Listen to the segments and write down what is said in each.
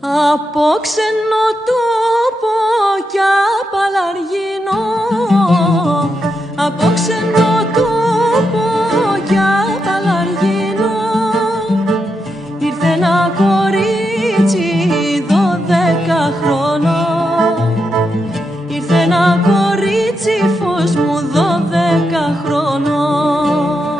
Από ξενοτόπο κι απαλαργινό. Από ξενοτόπο κι απαλαργινό. Ήρθε ένα κορίτσι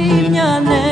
έχει μια νέα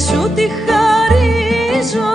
σου τη χαρίζω,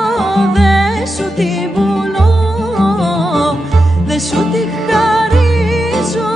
δε σου την πουλώ. Δε σου τη χαρίζω,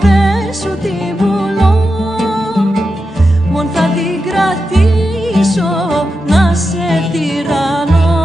δε σου την πουλώ. Μον θα την κρατήσω να σε τυραννώ.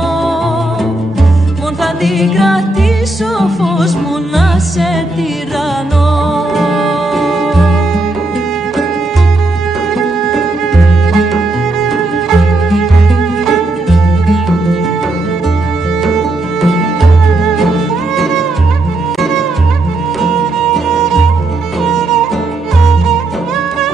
Μον θα την κρατήσω φως μου να σε